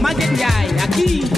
Magic Guy, aquí.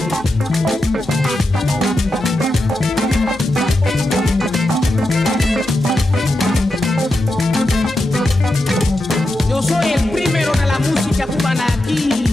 Yo soy el primero de la música cubana aquí.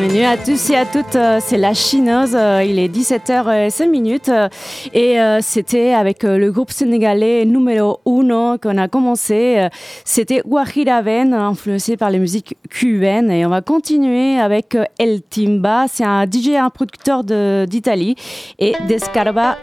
Bienvenue à tous et à toutes, euh, c'est la Chineuse, euh, il est 17h05 euh, et c'était avec le groupe sénégalais numéro 1 qu'on a commencé, c'était Guajiraven, influencé par les musiques cubaines. Et on va continuer avec El Timba, c'est un DJ, un producteur d'Italie. Et Descarba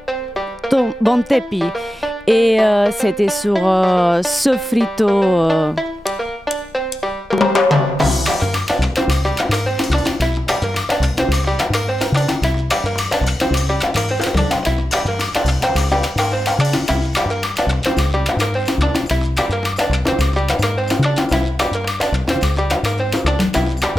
Bontepi. Et c'était sur Sofrito.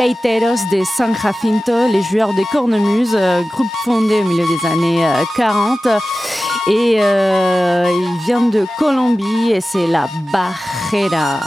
Gaiteros de San Jacinto, les joueurs de cornemuse, euh, groupe fondé au milieu des années 40. Euh, et euh, ils viennent de Colombie et c'est la Bajera.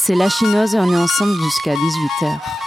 C'est la chinoise et on est ensemble jusqu'à 18h.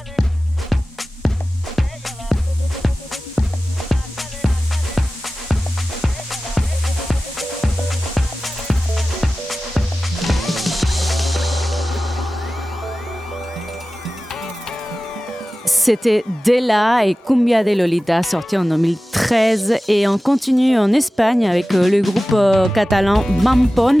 C'était Della et Cumbia de Lolita, sorti en 2013. Et on continue en Espagne avec euh, le groupe euh, catalan Mampon,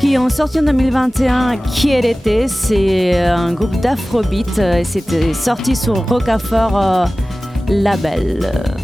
qui ont sorti en 2021 Quierete. C'est euh, un groupe d'afrobeat. C'était sorti sur Rocafort Label.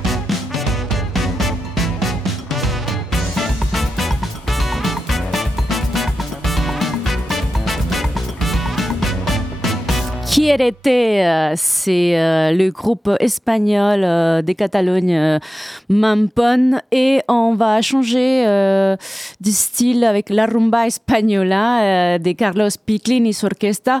Euh, c'est euh, le groupe espagnol euh, de Catalogne Mampon et on va changer de style avec la rumba española de Carlos Piclin et Orquesta.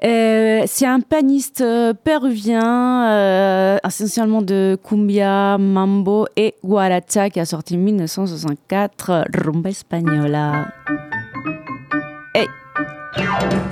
c'est un pianiste péruvien essentiellement de cumbia, mambo et guaracha qui a sorti en 1964 Rumba Española.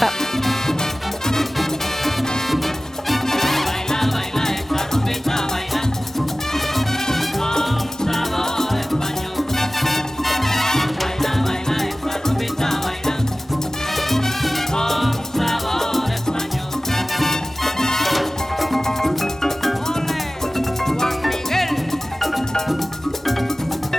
Ah.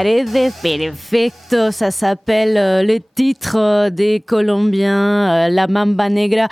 Me parece perfecto, ça s'appelle euh, le titre euh, des Colombiens, euh, La Mamba Negra,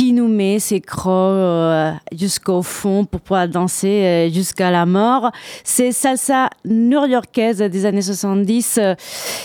qui nous met ses crocs jusqu'au fond pour pouvoir danser jusqu'à la mort. C'est salsa new-yorkaise des années 70.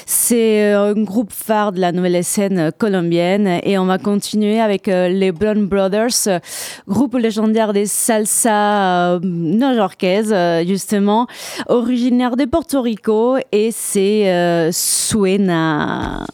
C'est un groupe phare de la nouvelle scène colombienne et on va continuer avec les Brown Brothers, groupe légendaire des salsa new-yorkaises, justement, originaire de Porto Rico et c'est euh, Suena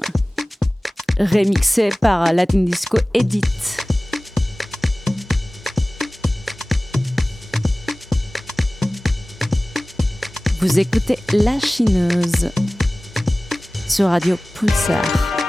remixé par Latin Disco Edit. Vous écoutez La Chineuse sur Radio Pulsar.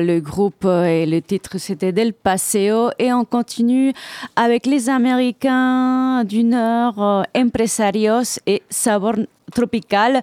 Le groupe et le titre c'était Del Paseo et on continue avec les Américains du Nord, euh, Empresarios et Sabor Tropical.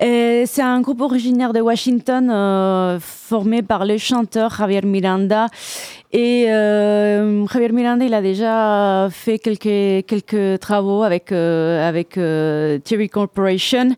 C'est un groupe originaire de Washington euh, formé par le chanteur Javier Miranda. Et euh, Javier Miranda, il a déjà fait quelques, quelques travaux avec, avec Thierry Corporation.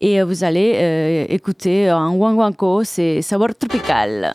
Et vous allez euh, écouter un Wanguanco, c'est Savoir Tropical.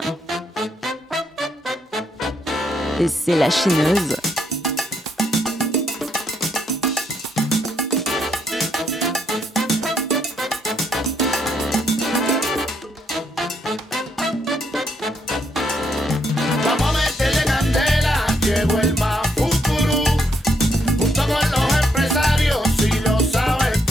C'est la chineuse.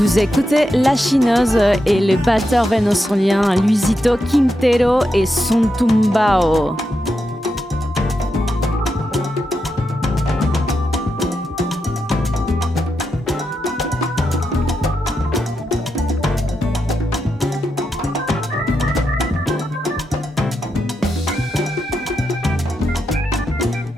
Vous écoutez La Chineuse et le batteur vénézuélien Luisito Quintero et son tumbao.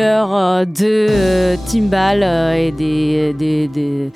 Tueur de timbal et des, des, des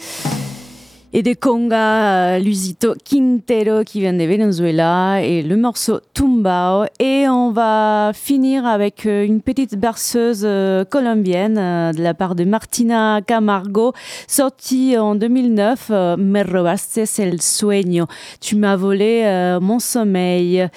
et des congas, Lusito Quintero qui vient de Venezuela et le morceau Tumbao. Et on va finir avec une petite berceuse colombienne de la part de Martina Camargo, sortie en 2009, Me robaste el sueño, tu m'as volé mon sommeil.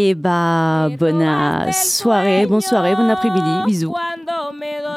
Et bah, bonne soirée, bonne soirée, bon après-midi, bisous.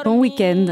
Bon week-end.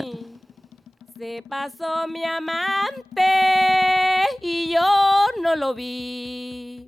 Se pasó mi amante y yo no lo vi.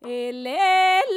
Ele,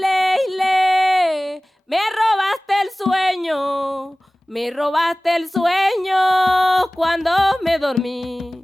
le, me robaste el sueño, me robaste el sueño cuando me dormí.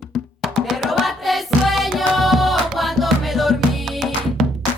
Me robaste el sueño cuando me dormí.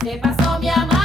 Se pasó mi amante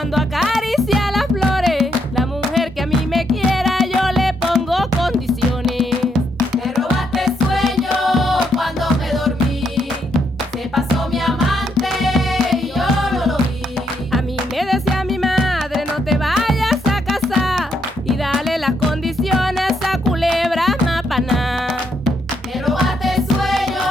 cuando acaricia